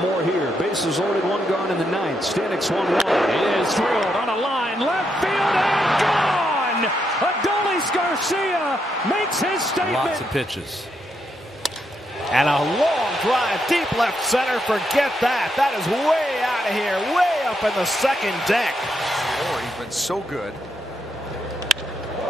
more here. Bases loaded, one gone in the ninth. Stanek swung one. It is drilled on a line, left field and gone. Adolis Garcia makes his statement. Lots of pitches. And a long drive, deep left center. Forget that. That is way out of here, way up in the second deck. Oh, he's been so good.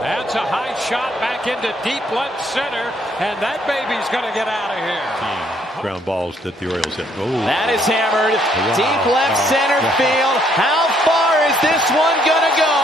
That's a high shot back into deep left center, and that baby's going to get out of here. Ground balls that the Orioles hit. Oh, That is hammered. Wow. Deep left Oh. center field. How far is this one going to go?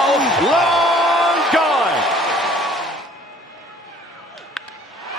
Long gone.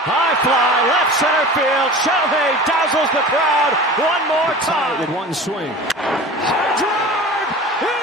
High fly, left center field. Shohei dazzles the crowd one more time. With one swing. High drive.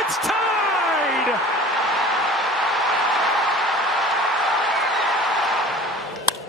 It's tied.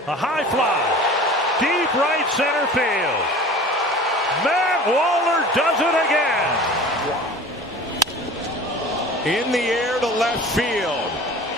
A high fly. Deep right center field. Matt Wallner does it again. in the air to left field.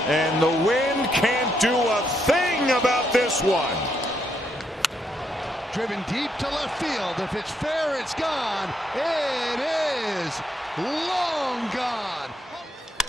And the wind can't do a thing about this one. Driven deep to left field. If it's fair, it's gone. It is long gone.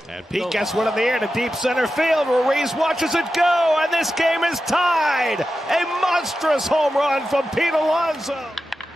And Pete gets one in the air to deep center field. Ruiz watches it go, and this game is tied. A monstrous home run from Pete Alonso.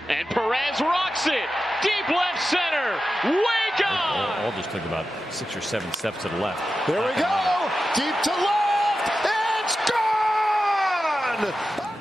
And Perez rocks it. Deep left center. Way gone. I'll just took about six or seven steps to the left. There we go. Deep to left. It's gone.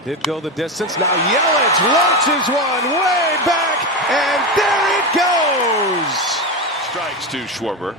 Did go the distance. Now Yelich launches one way back, and there it goes. Strikes to Schwarber.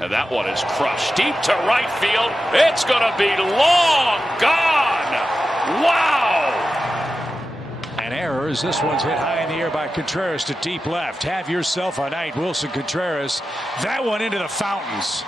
And that one is crushed deep to right field. It's going to be long gone. Wow. An error as this one's hit high in the air by Contreras to deep left. Have yourself a night, Willson Contreras. That one into the fountains.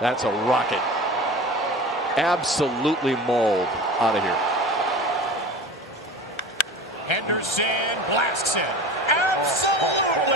That's a rocket. Absolutely mauled out of here. Henderson blasts it. Absolutely demolished.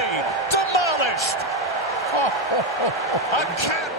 A cat.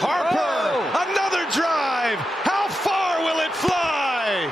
Harper, oh. another drive. How far will it fly?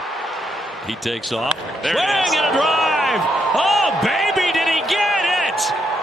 he takes off. There Swing and a drive. Oh, baby, did he get it?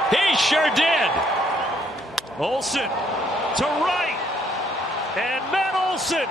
He sure did. Olson to right. And Matt Olson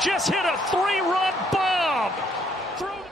just hit a three-run bomb. Through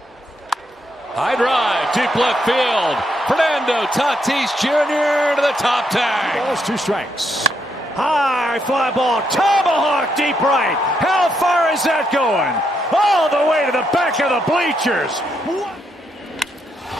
High drive, deep left field. Fernando Tatis Jr. to the top tag. Balls, two strikes. High fly ball, tomahawk deep right. How far is that going? All the way to the back of the bleachers.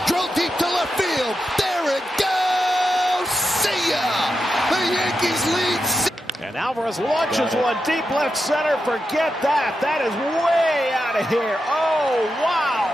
Drill deep to left field. There it goes. See ya. The Yankees lead. And Alvarez launches one deep left center. Forget that. That is way out of here. Oh, wow.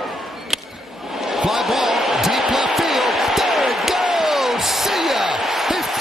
Fly ball deep left field. There it goes. See ya.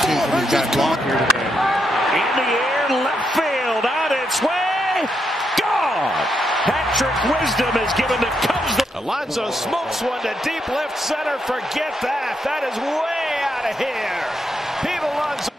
A 400 In the air, left field, on its way, gone. Patrick Wisdom is given the Cubs. The- Alonso smokes one to deep left center. Forget that. That is way out of here. Pete Alonso.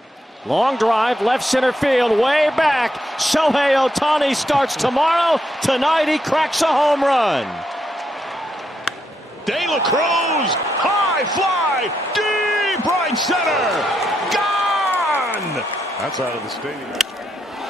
Long drive, left center field, way back. Shohei Ohtani starts tomorrow. Tonight he cracks a home run. De La Cruz, high fly, deep right center, gone. That's out of the stadium.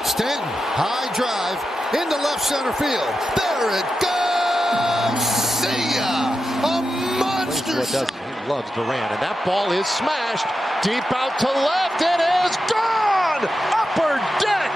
Stanton, high drive into left center field. There it goes. See ya. A monster. He loves Duran, and that ball is smashed deep out to left. It is gone. Upper deck.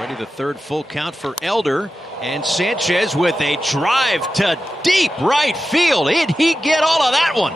Ready the third full count for Elder. And Sanchez with a drive to deep right field. Did he get all of that one?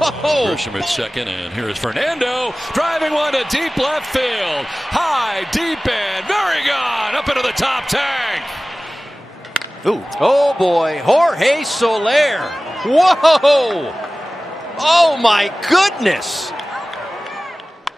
Oh, Grisham at second, and here's Fernando driving one to deep left field. High, deep, and very gone up into the top tank. Ooh. Oh boy, Jorge Soler. Whoa! Oh my goodness!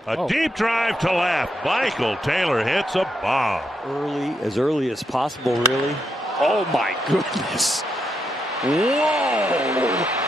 A oh. deep drive to left. Michael Taylor hits a bomb. Early, as early as possible, really. Oh my goodness. Whoa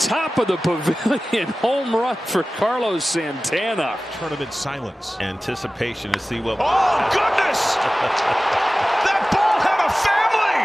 top of the pavilion home run for Carlos Santana. Tournament silence. Anticipation to see what. Oh, goodness! that ball had a family!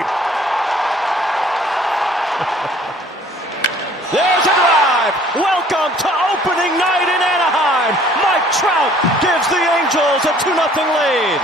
There's a drive! Welcome to opening night in Anaheim! Mike Trout gives the Angels a 2 0 lead.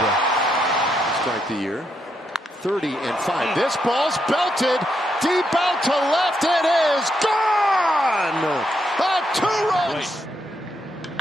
Strike the year. 30 and 5. This ball's belted deep out to left. It is gone! A two runs.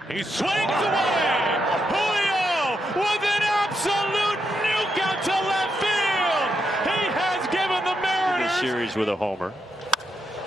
He swings away. Julio with an absolute nuke out to left field. He has given the Mariners. Series with a homer.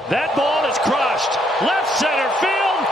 That ball is crushed. Left center field.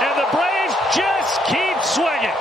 And the Braves just keep swinging.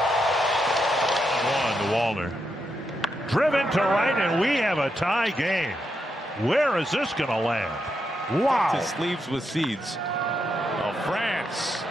One to Wallner. Driven to right, and we have a tie game. Where is this going to land? Wow. His sleeves with seeds. Oh, France.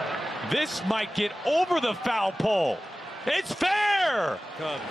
This might get over the foul pole. It's fair. Cubs.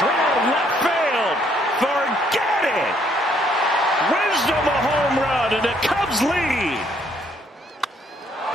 Drive left field. Forget it. Wisdom a home run, and the Cubs lead.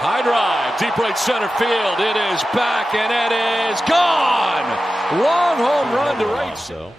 High drive, deep right center field. It is back, and it is gone. Long home run to right. So.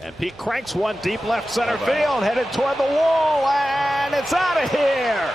And Pete cranks one deep left center field, headed toward the wall, and it's out of here.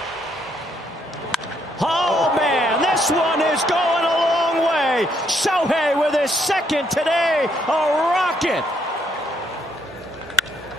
Man, this one is going a long way. Shohei with his second today, a rocket.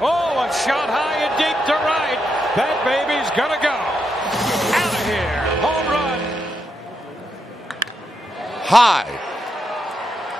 Oh, a shot high and deep to right. That baby's gonna go. Out of here. Home run. High.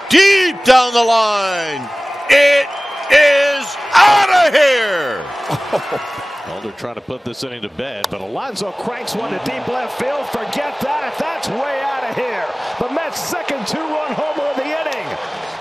Deep down the line. It is out of here. Well, they're trying to put this inning to bed, but Alonso cranks one to deep left field. Forget that. That's way out of here. The Mets' second two-run homer of the inning.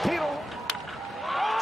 Peter...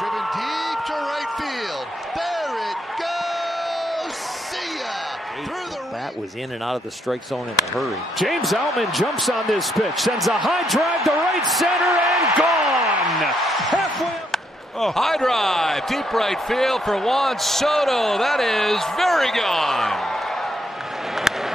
Driven deep to right field. There it goes. See ya. Through the That was in and out of the strike zone in a hurry. James Outman jumps on this pitch, sends a high drive to right center, and gone. Halfway up. Oh. High drive, deep right field for Juan Soto. That is very gone.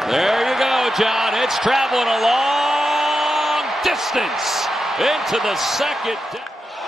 There you go, John. It's traveling a long distance into the second.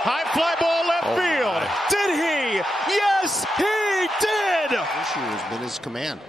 High fly ball left oh, field. Did he? Yes, he did. This year has been his command.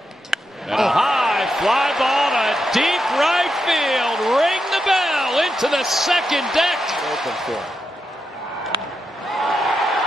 And a high fly ball to deep right field. Ring the bell into the second deck. Open for it.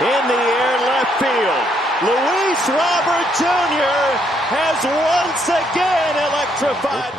In the air left field. Luis Robert Jr. has once again electrified.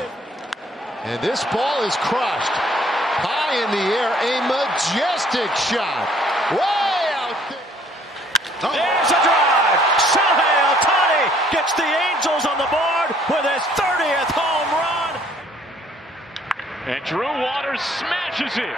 And this ball is crushed. High in the air, a majestic shot. Way out there. There's a drive. Shohei Ohtani gets the Angels on the board with his 30th home run. And Drew Waters smashes it.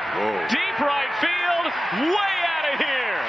Deep right field. Way out of here.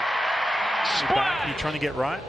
Splash. You trying to get right?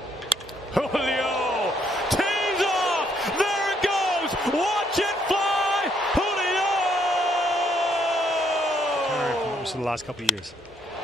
Julio tees off. There it goes. Watch it fly. Julio. For the last couple of years.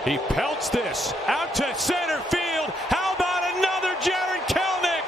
He pelts this out to center field. How about another Jarred Kelenic?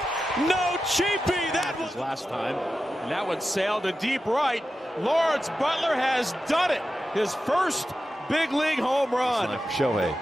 No cheapie. That was Last time. And that one sailed to deep right. Lawrence Butler has done it. His first big league home run. Shohei.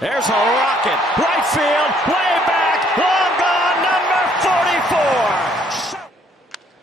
There's a rocket. Right field. Way back. Long gone. Number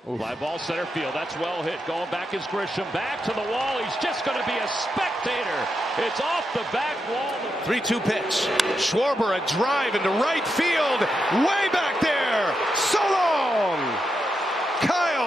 44. Fly ball center field. That's well hit. Going back is Grisham. Back to the wall. He's just going to be a spectator. It's off the back wall. 3 2 pitch. Schwarber a drive into right field. Way back there. So long.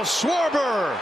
Kyle Schwarber.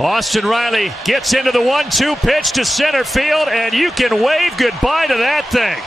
Austin Riley gets into the one-two pitch to center field, and you can wave goodbye to that thing.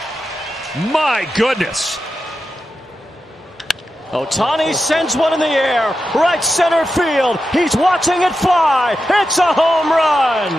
My goodness. Ohtani sends one in the air. Right center field. He's watching it fly. It's a home run.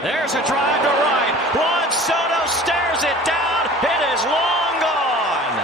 There's a drive to right. Juan Soto stares it down. It is long gone.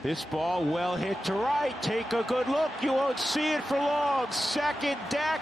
This ball well hit to right. Take a good look. You won't see it for long. Second deck.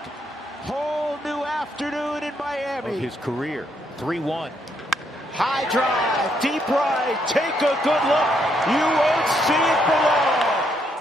Whole new afternoon in Miami. Of his career. 3-1. High drive. Deep right. Take a good look. You won't see it for long.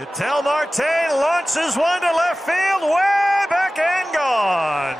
Ketel Marte launches one to left field. Way back and gone.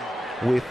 With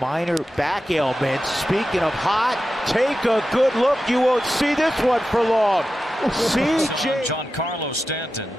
minor back ailments. Speaking of hot, take a good look. You won't see this one for long. CJ. Giancarlo Stanton.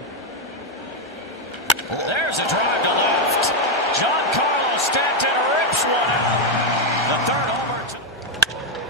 There's a drive to left. Giancarlo Stanton rips one out. The third homer.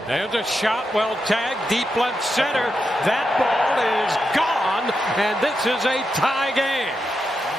There's a shot well tagged deep left center. That ball is gone, and this is a tie game.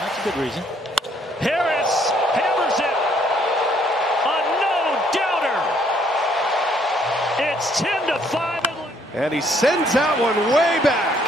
That's a good reason. Harris hammers it. A no doubter. It's 10 to 5. And he sends that one way back.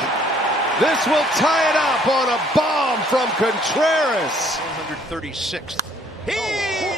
This will tie it up on a bomb from Contreras. 136th. He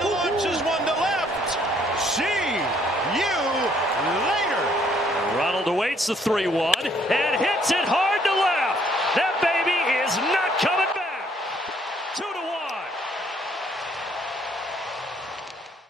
launches one to left. See you later. Ronald awaits the 3 1 and hits it hard.